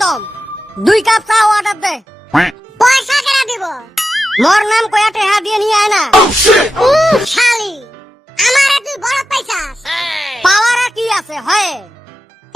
কদম। দুই কাপ চা অর্ডার দে। পয়সা কেনা দিব। মোর নাম কয়া টেহা দিয়ে নিয়ে আয় না। শালি আমারে তুই বড় পাইছাস। পাওয়ার কি আছে হয়?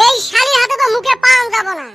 এই শালি হাতে তো মুখে পাওয়া যাব না।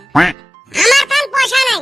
আমার কান পয়সা নাই।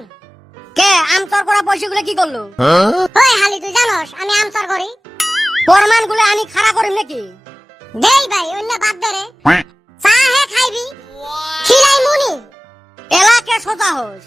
কে আমচর করা পয়সাগুলো কি করল? ওই হালি তুই জানোস আমি আমসর করি। প্রমাণগুলো আনি খাড়া করিম নাকি? দেই ভাই অন্য বাদ দে রে চা হে খাইবি। খিলাই সোজা হোস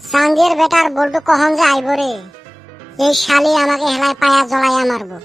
সাঙ্গের বেটার বল্টু কখন যে আইব রে? এই শালি আমাকে হেলায় পায়া জ্বলাইয়া মারবো।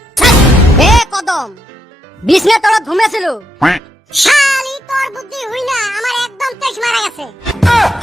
এ কদম! ঘুমেছিল শালি তোর বুদ্ধি হই না আমার একদম তেজ মারা গেছে।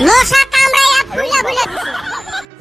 মশা কামড়াইয়া ফুলা ফুলা দিছে।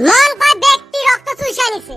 মন কয় ব্যক্তি রক্ত চুষা নিছে।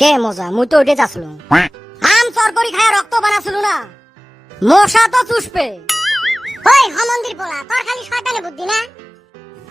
কে মজা মুই তো যাচ্ছিল আম খায় রক্ত বানাছিল না? মশা তো চুষবে। ওই হমন্দির পোলা তোর খালি শয়তানে বুদ্ধি না?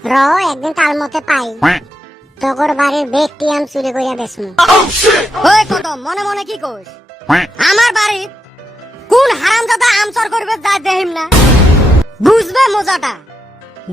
র একদিন তার মতে পাই। তোর বাড়ির ব্যক্তি আম চুরি করিয়া বেসমু ওই কদম মনে মনে কি কইস? আমার বাড়িত কোন হারামজাদা আমচর করবে যা দেহিম না। বুঝবে মজাটা?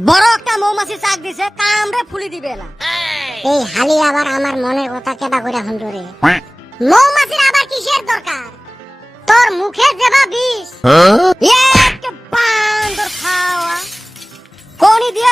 বড় একটা মৌমাছি চাক দিছে কামড়ে ফুলি দিবে এলা এই হালি আবার আমার মনের কথা কেবা করে হুন্ডরে মৌমাছির আবার কিসের দরকার? তোর মুখের দেবা বিষ। এক বান্দর খাওয়া।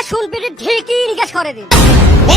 শুনপিটি ঢিকি নিকেশ করে দিন।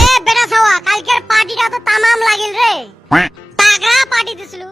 এ বেটা ছাওয়া কালকের পার্টিটা তো তামাম লাগিল রে। তাগড়া পার্টি দিছিল।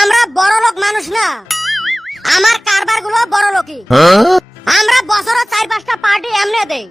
আমরা বড় লোক মানুষ না। আমার কারবারগুলো বড় লোকই। আমরা বছরে চার পাঁচটা পার্টি এমনে দেই।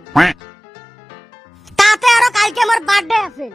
তাতে আরও কালকে আমার বার্থডে আছে।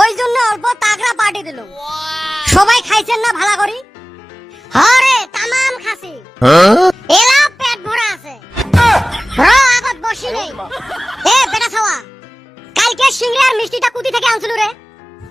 ওই জন্য অল্প তাগড়া পার্টি দিল। সবাই খাইছেন না ভালো করি? হরে তামাম খাসি। এলা পেট ভরা আছে। র আগত বসি নেই এ বেটা ছাওয়া। কালকে সিংড়ার মিষ্টিটা কুতি থেকে আনছিল রে?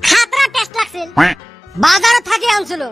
খাতরা টেস্ট লাগছিল। বাজারে থাকি আনছিল।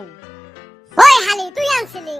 ওই হালি তুই আনছিলি।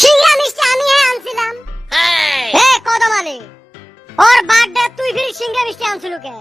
সিংড়া মিষ্টি আমি হ্যাঁ আনছিলাম। এ কদম আলী ওর বার্থডে তুই ফিরি সিংড়া মিষ্টি আনছিল কে?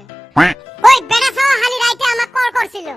ওই বেটা ছাওয়া হালি রাইতে আমাক কল করছিল।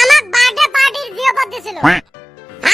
আমাক বার্থডে পার্টির জিওপদ দিছিল।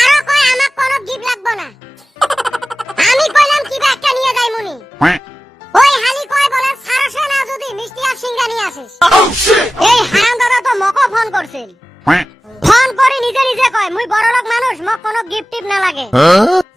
আরও কয় আমাক কোনো গিফট লাগবো না। আমি কইলাম কি একটা নিয়ে যাই মুনি।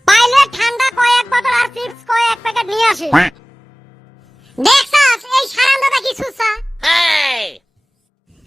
পাইলে ঠান্ডা কয়েক বোতল আর চিপস কয়েক প্যাকেট নিয়ে আসি। দেখছাস এই দাদা কি সুসা?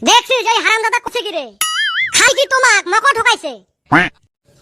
দেখছিস এই হারাম দাদা কি রে? খাই কি তোমাক মকো ঠকাইছে।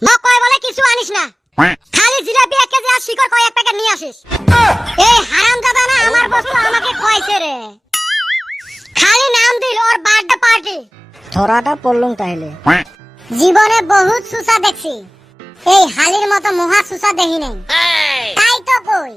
মক কয় বলে কিছু আনিস না। খালি জিলাপি এক কেজি আর শিকড় কয়েক প্যাকেট নিয়ে আসিস। এই হারাম দাদা না আমার বস্তু আমাকে কয়েছে রে। খালি নাম দিল ওর বার্থডে পার্টি। ধরাটা পড়লুম তাহলে জীবনে বহুত সুসা দেখছি। এই হালির মতো মহা সুসা দেখি নাই। তাই তো কই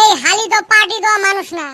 এই হালি তো পার্টি দেওয়া মানুষ না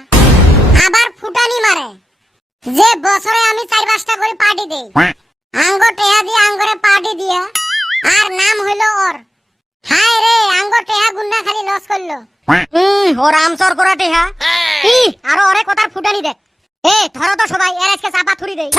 আবার ফুটানি মারে। যে বছরে আমি চার পাঁচটা করে পার্টি দেই আঙ্গ টেহা দিয়ে আঙ্গরে পার্টি দিয়া আর নাম হইল ওর। হায় রে আঙ্গ টেহা গুন্ডা খালি লস করল। হুম ও রামচর করা টেহা। ই আরও অরে কথার ফুটানি দেখ এ ধরো তো সবাই এর আজকে চাপা থুরি দেই।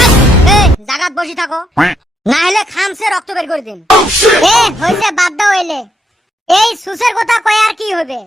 এ জাগাত বসি থাকো। না হলে খামসে রক্ত বের করে দিন। বাদ দাও এই সুসের কথা কয় আর কি হবে?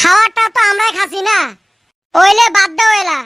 খাওয়াটা তো আমরাই খাসি না। ওইলে বাদ দাও এলা।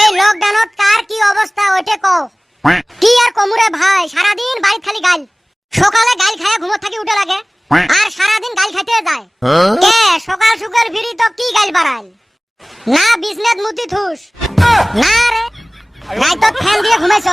এই কার কি অবস্থা কও। কি আর কমুরে ভাই, সারাদিন বাড়িত খালি গাল। সকালে গাল খায় ঘুমত থাকি উঠে লাগে। আর সারাদিন গাল খাইতে যায়। কে, সকাল সুকাল ফিরি তো কি গাল বাড়াল না বিজনেস মুতি থুস। না রে, রাইতত ফ্যান দিয়ে ঘুমাইছ।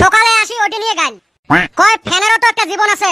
সকালে আসি ওটি নিয়ে গাল। কয় ফ্যানেরও তো একটা জীবন আছে।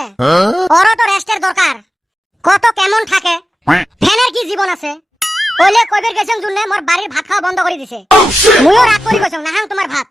ওরও তো রেস্টের দরকার। কত কেমন থাকে। ফ্যানের কি জীবন আছে। ওইলে কইবের গেছেন জুনে মোর বাড়ির ভাত খাওয়া বন্ধ করে দিছে। মুইও রাগ করি গেছং না তোমার ভাত।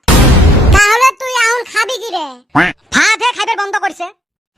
তাহলে তুই আউন খাবি কি রে? ভাত হে খাইবে বন্ধ করছে।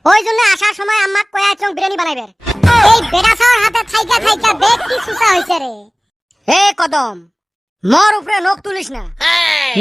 ওই জন্য আসার সময় আম্মা কয়া চং বিরিয়ানি বানাইবে এই বেটা ছাওয়ার হাতে থাইকা থাইকা দেখ কি সুসা হইছে রে। হে কদম মোর উপরে নখ তুলিস না।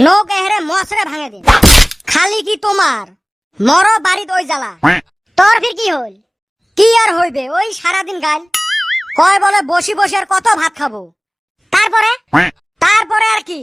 নখ এহেরে মশরে ভাঙে দিন খালি কি তোমার? মর বাড়িত ওই জ্বালা। তোর ফির কি হল? কি আর হইবে? ওই সারাদিন গাল। কয় বলে বসি বসে আর কত ভাত খাব? তারপরে? তারপরে আর কি?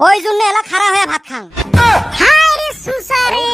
ওই জন্য এলা খারাপ হয়ে ভাত খাং। হায় রে সুসা রে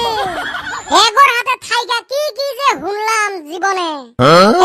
এগোর হাতে থাইকা কি কি যে হুনলাম জীবনে।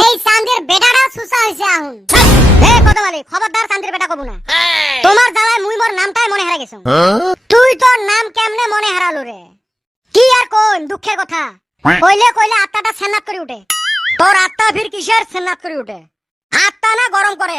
এই চান্দের বেটাটা সুসা হইছে আহুন। হে কদম আলী খবরদার চান্দির বেটা কব না। তোমার জ্বালায় মুই মোর নামটাই মনে হারা গেছো তুই তোর নাম কেমনে মনে হারালো রে? কি আর কোন দুঃখের কথা। কইলে কইলে আত্মাটা সেনাত করে উঠে। তোর আত্মা ফির কিসের সেনাত করে উঠে? আত্মা না গরম করে।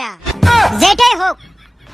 যেটাই হোক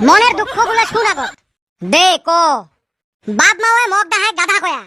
মনের দুঃখগুলো শুনা গত দে কো। বাপ মাওয়ে মগ ডাহায় গাধা কয়া।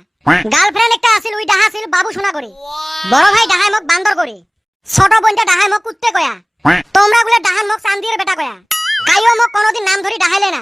গার্লফ্রেন্ড একটা আছিল উই ডাহা আছিল বাবু শোনা করি। বড় ভাই ডাহায় মগ বান্দর করি। ছোট বোনটা ডাহায় মগ কুত্তে কয়া। তোমরা গুলো ডাহান মগ চান্দির বেটা কয়া। কাইও মগ কোনোদিন নাম ধরি ডাহাইলে না।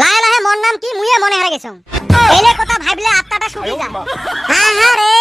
লাহে লাহে মন নাম কি মুয়ে মনে হারে গেছ। কথা ভাবলে আত্মাটা শুকি যায়। আহা রে।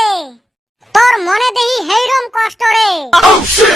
তোর মনে দেহি হেইরম কষ্ট রে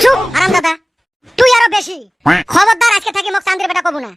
চুপ আরাম দাদা। তুই আরও বেশি খবরদার আজকে থাকি মোক চান্দির বেটা কবু না।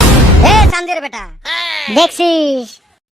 এ চান্দির বেটা। দেখছিস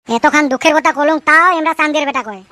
এতখান দুঃখের কথা কলং তাও আমরা চান্দির বেটা কয়।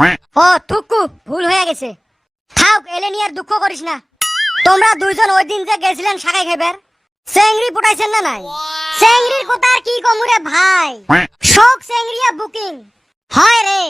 ও থুকু ভুল হয়ে গেছে। থাক এলে নিয়ে আর দুঃখ করিস না। তোমরা দুইজন ওই দিন যে গেছিলেন শাখায় খেবের চেংড়ি পুটাইছেন না নাই? চেংড়ির কথা আর কি কমুরে ভাই শোক চেংড়িয়া বুকিং হয় রে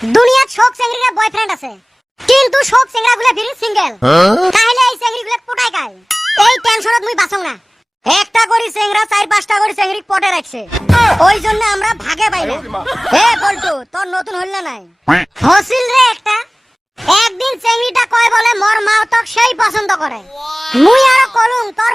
দুনিয়াত শোক চেংড়িরা বয়ফ্রেন্ড আছে কিন্তু শোক চেংড়া গুলা ফিরি সিঙ্গেল তাহলে এই চেংড়ি গুলা পুটাই গায় এই টেনশনত মুই বাঁচং না একটা করি চেংড়া চার পাঁচটা করে চেংড়ি পটে রাখছে ওই জন্য আমরা ভাগে পাই না এ বলটু তোর নতুন হল না নাই হসিল রে একটা একদিন চেংড়িটা কয় বলে মোর মাও তক সেই পছন্দ করে মুই আরও কলুম তোর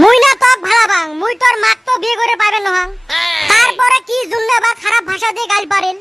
মুই না ভালা বাং মুই তোর মাক তো বিয়ে করে পাবে নহং তারপরে কি জুন্নে বা খারাপ ভাষা দিয়ে গাল পারিল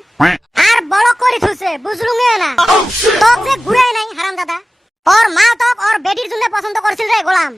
আর বড় করে থুছে বুঝলুম না? যে ঘুরাই নাই, হারাম দাদা। ওর মা তোক ওর বেটির জন্য পছন্দ করছিল রে গোলাম।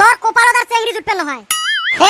তোর কপালত আর চেংড়ি জুটবে নহয়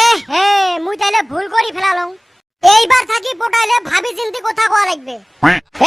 এ হে মুই তাইলে ভুল করি ফেলালং। এইবার থাকি পটাইলে ভাবি চিন্তি কথা কোয়া লাগবে।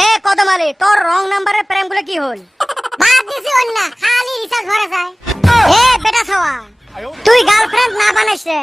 এ কদমালি, তোর রং নাম্বারের প্রেমগুলো কি হল? বাদ দিছি অন্য, খালি রিচার্জ ভরে যায়। তুই গার্লফ্রেন্ড না বানাইছে।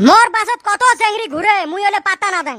মোর পাছত কত চেংড়ি ঘুরে মুই হলে পাতা না দেন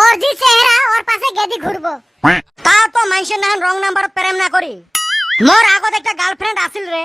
ওর জি চেহারা ওর পাশে গেদি ঘুরবো। তা তো মাইসের নাহান রং নাম্বার প্রেম না করি। মোর আগত একটা গার্লফ্রেন্ড আছিল রে।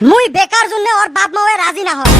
মুই বেকার জন্য ওর বাপ মাওয়ে রাজি না হয়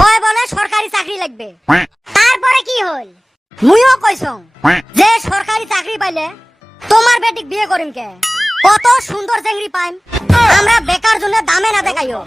কয় বলে সরকারি চাকরি লাগবে। তারপরে কি হল মুইও কইছং যে সরকারি চাকরি পাইলে তোমার বেটিক বিয়ে করিম কে? কত সুন্দর চেংড়ি পাইম। আমরা বেকার জন্য দামে না দেখাইও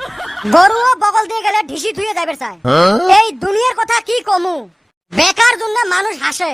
গরুও বগল দিয়ে গেলে ঢিসি ধুয়ে যাবে চাই এই দুনিয়ার কথা কি কমু? বেকার জন্য মানুষ হাসে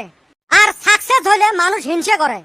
আর সাকসেস হইলে মানুষ হিংসে করে।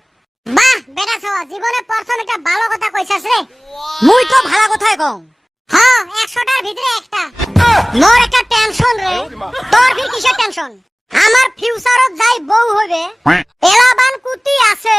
বাহ বেটা ছাওয়া জীবনে প্রথম একটা ভালো কথা কইছাস রে। মুই তো ভালো কথাই কম হ্যাঁ একশোটার ভিতরে একটা। মোর একটা টেনশন রে। তোর ভি কিসের টেনশন আমার ফিউচারত যাই বউ হইবে এলাবান কুতি আছে।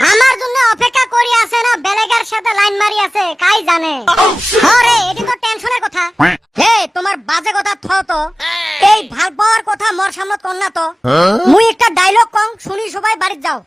আমার জন্য অপেক্ষা করি আছে না বেলেগার সাথে লাইন মারি আছে কাই জানে? হরে এটি তো টেনশনের কথা। হে তোমার বাজে কথা থ তো। এই ভালো পাওয়ার কথা মোর সামনে কর না তো মুই একটা ডায়লগ কং শুনি সবাই বাড়িতে যাও।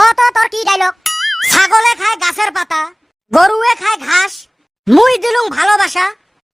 কত তোর কি ডায়লগ ছাগলে খায় গাছের পাতা গরুয়ে খায় ঘাস। মুই দিলুম ভালোবাসা।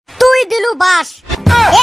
তুই দিলু বাস।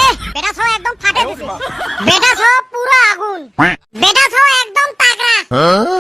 এ বেটা সব একদম ফাটে দিছে। বেটা সব পুরো আগুন। বেটা সব একদম তাগড়া।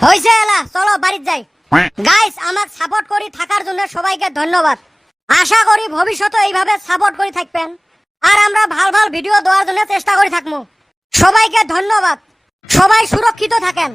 হইছে এলা চলো বাড়িতে যাই। গাইস আমাক সাপোর্ট করি থাকার জন্য সবাইকে ধন্যবাদ। আশা করি ভবিষ্যতে এইভাবে সাপোর্ট করে থাকবেন। আর আমরা ভালো ভালো ভিডিও দেওয়ার জন্য চেষ্টা করে থাকব সবাইকে ধন্যবাদ। সবাই সুরক্ষিত থাকেন।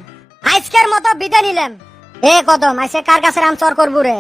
আজকের মতো বিদায় নিলাম এ কদম আইসে কার কাছে রাম চর করব রে?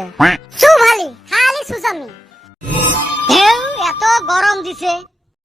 সুভালি খালি ঢেউ এত গরম দিছে।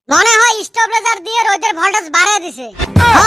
মনে হয় স্টেবিলাইজার দিয়ে রোদের ভোল্টেজ বাড়িয়ে দিছে।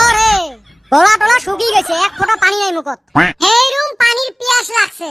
আরে গলা টলা শুকিয়ে গেছে এক ফোঁটা পানি নাই মুখত। এই রুম পানির পিয়াস লাগছে।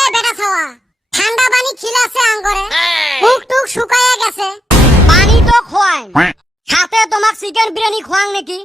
এ বেটা ছাওয়া ঠান্ডা পানি খিলাছে আঙ্গরে। মুখ টুক শুকায়া গেছে। পানি তো খোয়াই সাথে তোমাক চিকেন বিরিয়ানি খোয়াং নাকি?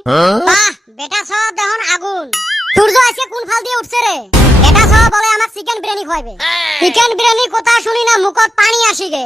বাহ বেটা ছাওয়া দেখুন আগুন। সূর্য আজকে কোন ফাল দিয়ে উঠছে রে বেটা ছাওয়া বলে আমাক চিকেন বিরিয়ানি খোয়াবে চিকেন বিরিয়ানির কথা শুনি না মুখত পানি আসি গে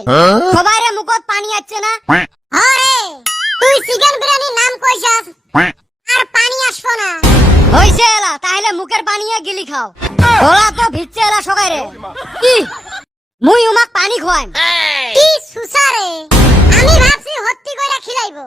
খিলাইবো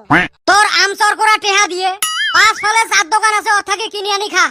তোর আম চর করা টেহা দিয়ে পাঁচ ফলে চার দোকান আছে ওর থেকে কিনে আনি খা।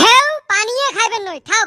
ঢেউ পানিয়ে খাইবেন নই থাক।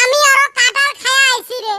আমি আরও কাটার খায়া আইছি রে।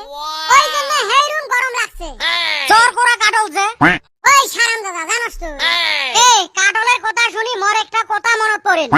ওই জন্য হেরুন গরম লাগছে। চর করা কাটল যে। ওই সারাম দাদা জানোস তো? এই কাটলের কথা শুনি মোর একটা কথা মনত পড়িল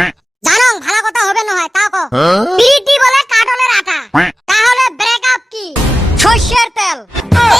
জানো ভালো কথা হবে না হয় তা কো পিরিতি বলে কাটলের আটা। তাহলে ব্রেকআপ কি? সর্ষের তেল।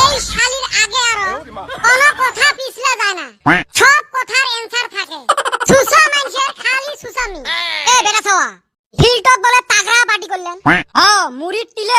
এই শালির আগে আরও কোনো কথা পিছলে যায় না সব কথার অ্যানসার থাকে সুসা ছাওয়া ফিল্ডত বলে তাগড়া পার্টি করলেন হ মুড়ির টিলে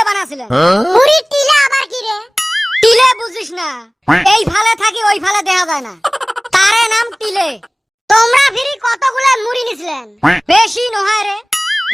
মুড়ির টিলা আবার কি রে? টিলে বুঝিস না। এই ফালে থাকি ওই ফালে দেখা যায় না। তারে নাম টিলে। তোমরা ফিরি কতগুলো মুড়ি নিছিলেন? বেশি নয় রে।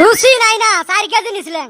রুচি নাই না চার কেজি নিছিলেন।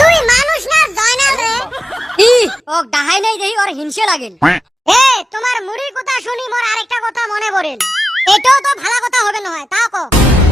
তুই মানুষ না জয়নাল রে। ই ও ডাহাই নাই দেই ওর হিংসে লাগিল। এ তোমার মুড়ির কথা শুনি মোর আরেকটা কথা মনে পড়িল এটাও তো ভালো কথা হবে নহয় তা কো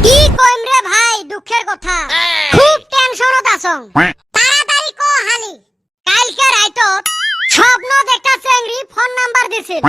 কি কইম রে ভাই দুঃখের কথা। খুব টেনশনত আছং। কালকে রাইতত স্বপ্ন দেখা চেংড়ি ফোন নাম্বার দিছিল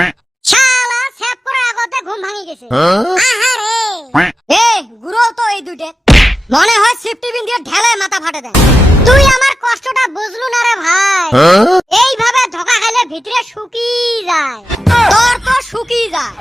শালা সেভ করার আগতে ঘুম ভাঙি গেছে। আহারে। এ গুরু তো এই দুইটে। মনে হয় সিফটি বিন দিয়ে ঢেলে মাথা ফাটে দেয়। তুই আমার কষ্টটা বুঝলু না রে ভাই। এইভাবে ধোকা তোর তো শুকি যায়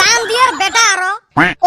চান দিয়ের বেটা আরও।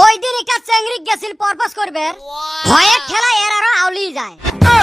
ওই দিন একা চেংড়ি গেছিল পারপাস করবে। ভয়ে ঠেলা এর আরও আউলি যায়।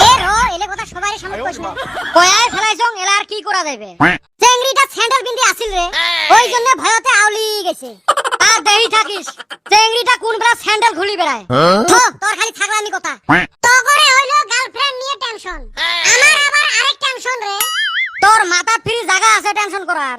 এ রো এলে কথা সবারই সামনে কইস না কয়ায় ফেলাইছং এলা আর কি করা যাবে? চেংড়িটা স্যান্ডেল বিন্দি আসিল রে। ওই জন্য ভয়তে আউলি গেছে। আর দেহি থাকিস চেংড়িটা কোন বেলা স্যান্ডেল খুলি বেড়ায়? তোর খালি থাকলানি কথা। তগরে হইল গার্লফ্রেন্ড নিয়ে টেনশন আমার আবার আরেক টেনশন রে। তোর মাথা ফ্রি জায়গা আছে টেনশন করার।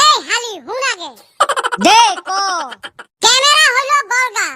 এই হালি হুন আগে। দে ক ক্যামেরা হইল গলগা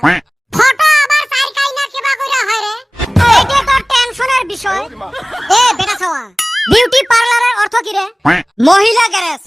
ফটো আবার চাই কাই না কেবা কইরা হয় রে। এটা তোর টেনশনের বিষয়। এ বেটা ছাওয়া বিউটি পার্লারের অর্থ কি রে? মহিলা গ্যারেজ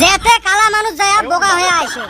যেতে কালা মানুষ যায় বোকা হয়ে আসে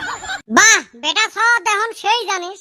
বাহ বেটা ছাওয়া দেখুন সেই জানিস।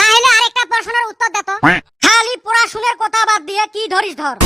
তাহলে আরেকটা প্রশ্নের উত্তর দে তো। খালি পড়াশুনের কথা বাদ দিয়ে কি ধরিস ধর।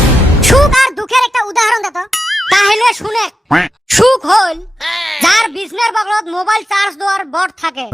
সুখ আর দুঃখের একটা উদাহরণ দে তো। তাহলে শুনে। সুখ হল যার বিজনেস বগলত মোবাইল চার্জ দেওয়ার বট থাকে।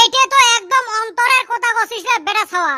এইটা তো একদম অন্তরের কথা কছিস রে বেটা ছাওয়া।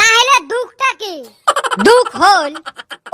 তাহলে দুঃখটা কি? দুঃখ হল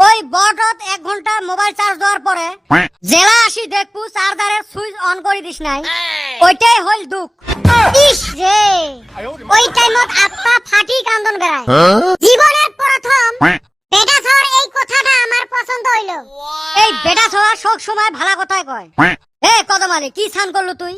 ওই বটত এক ঘণ্টা মোবাইল চার্জ দেওয়ার পরে জেলা আসি দেখব চার্জারের সুইচ অন করে দিস নাই। ওইটাই হল দুঃখ। ইস রে ওই টাইমত আত্মা ফাটি কান্দন বেড়ায়। জীবনের প্রথম বেটা সর এই কথাটা আমার পছন্দ হইল। এই বেটা সব সময় ভালো কথাই কয়। এ কদমালি কি স্নান করলু তুই?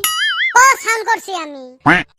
ও সান করছি আমি।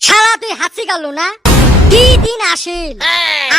শালা তুই হাসি না? কি দিন আসিল?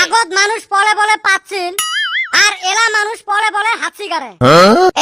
আগত মানুষ পলে বলে পাচ্ছিল আর এলা মানুষ পলে বলে হাসি গারে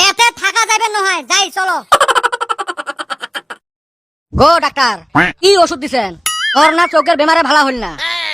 এতে থাকা যাবে নহয় যাই চলো। গো ডাক্তার কি ওষুধ দিছেন? তোর না চোখের বেমারে ভালো হইল না।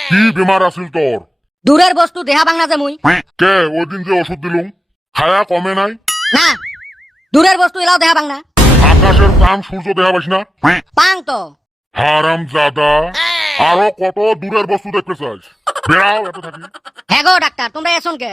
কি বেমার আছিল তোর? দূরের বস্তু দেহা বাংলা যে মুই। কে? ওই দিন যে ওষুধ দিলুম। খায়া কমে নাই? না দূরের বস্তু এলাও দেহা বাংলা আকাশের প্রাণ সূর্য দেখা পাইস না? পাং তো। হারাম জাদা। আরও কত দূরের বস্তু দেখতে চাস? বেড়াও এত থাকি। হ্যাঁ গো ডাক্তার তোমরা এসন কে?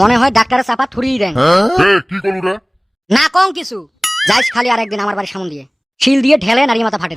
মনে হয় ডাক্তারের চাপা থুরি দেন এ কি করলু রে? না কম কিছু। যাইস খালি আরেকদিন আমার বাড়ির সামন দিয়ে। শিল দিয়ে ঢেলে নারী মাথা ফাটে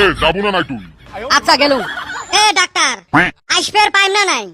এ যাব না নাই তুই? আচ্ছা গেলুম। এ ডাক্তার। আইসপের পাইম না নাই।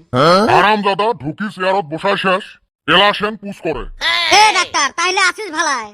হারাম জাদা ঢুকি চেয়ারত শেষ করে। এ ডাক্তার তাইলে আছিস ভালাই।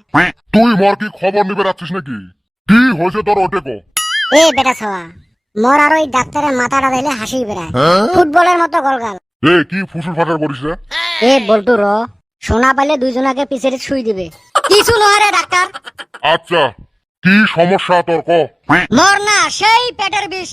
তুই মোর কি খবর নিবে রাখছিস নাকি? কি হয়েছে তোর ওটে কো? এ বেটা সওয়া মোর আর ওই ডাক্তারের মাথাটা দিলে হাসি বেড়ায়। ফুটবলের মতো গলগাল। এ কি ফুসুল ফাটার করিস রে? এ বল্টু র সোনা পাইলে দুইজনাকে পিছের শুই দিবে। কিছু নয় রে ডাক্তার। আচ্ছা কি সমস্যা তোর ক? মর না সেই পেটের বিষ।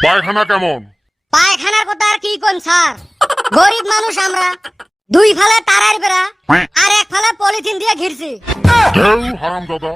পায়খানা কেমন? পায়খানার কথা আর কি কোন স্যার? গরিব মানুষ আমরা। দুই ফালে তারার বেড়া আর এক ফালে পলিথিন দিয়ে ঘিরছি। ঢেউ হারাম দাদা।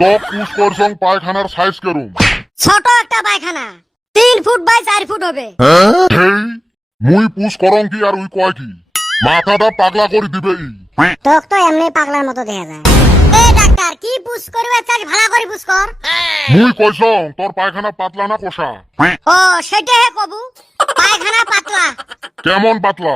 তো পুষ করছং পায়খানার সাইজ কেরুম? ছোট একটা পায়খানা। তিন ফুট বাই চার ফুট হবে। হেই মুই পুষ করং কি আর উই কয় কি? মাথাটা পাগলা করে দিবে তোক তো এমনি পাগলার মতো দেখা যায়। ডাক্তার কি পুষ করবে চাস ভালো করে পুষ কর। মুই কইছং তোর পায়খানা পাতলা না কষা? ও সেটা হে কবু। পায়খানা পাতলা। কেমন পাতলা?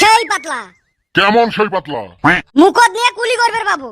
সেই পাতলা। কেমন সেই পাতলা? মুখত নিয়ে কুলি করবে বাবু।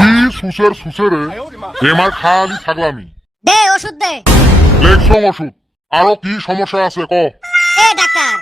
কি সুসের সুসেরে এমার খালি থাকলামি দে ওষুধ দে। লেখছং ওষুধ। আরও কি সমস্যা আছে ক? এ ডাক্তার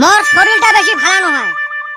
মোর শরীরটা বেশি ভালো নহয়।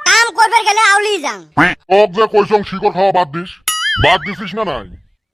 কাম করবে গেলে আউলি যাং। তোক যে কইছং শিকড় খাওয়া বাদ দিস। বাদ দিছিস না নাই?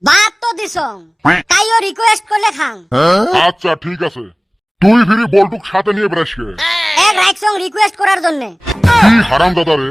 বাদ তো দিছং। তাইও রিকোয়েস্ট করলে খাং আচ্ছা ঠিক আছে। তুই ফিরি বলটুক সাথে নিয়ে বেড়াসকে এক রাইকসং রিকোয়েস্ট করার জন্য। কি হারাম দাদা রে?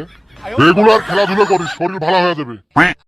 রেগুলার খেলাধুলা করিস শরীর ভালো হয়ে যাবে।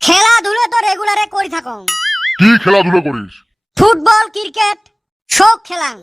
খেলাধুলা তো রেগুলারে করি থাকং। কি খেলাধুলা করিস? ফুটবল ক্রিকেট সব খেলাং।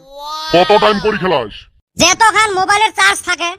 কত টাইম করি খেলাস? যেতখান মোবাইলের চার্জ থাকে।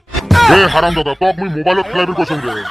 এ হারাম দাদা তক মুই মোবাইলত খেলাবি কইছং রে।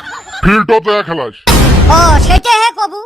ফিল্ডত যায় খেলাস। ও সেটা হে কবু?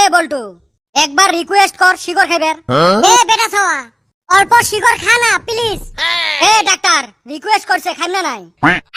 এ বল্টু একবার রিকোয়েস্ট কর শিকর খাইবার। এ বেটা ছাওয়া অল্প শিকড় খা না প্লিজ এ ডাক্তার রিকোয়েস্ট করছে খাই না নাই?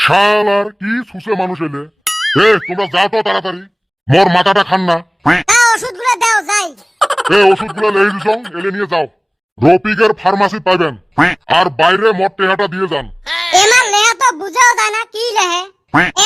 শালার কি সুসে মানুষ এলে? এ তোমরা যাও তো তাড়াতাড়ি। মোর মাথাটা খান না। তা ওষুধগুলো দাও যাই। এ ওষুধগুলো লেই দিছং এলে নিয়ে যাও। রফিকের ফার্মাসি পাইবেন। আর বাইরে মদ টেহাটা দিয়ে যান। এমার লেহা তো বুঝাও যায় না কি লেহে?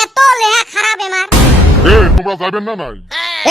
এত লেহা খারাপ এমার। এ তোমরা যাবেন না নাই?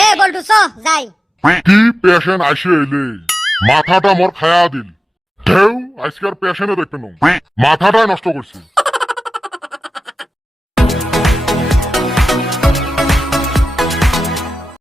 এ বল্টু চ যাই। কি পেশেন্ট আসে এলে? মাথাটা মোর খায়া দিল। ঢেউ আজকের পেশেন্টে দেখবেন মাথাটা নষ্ট করছি।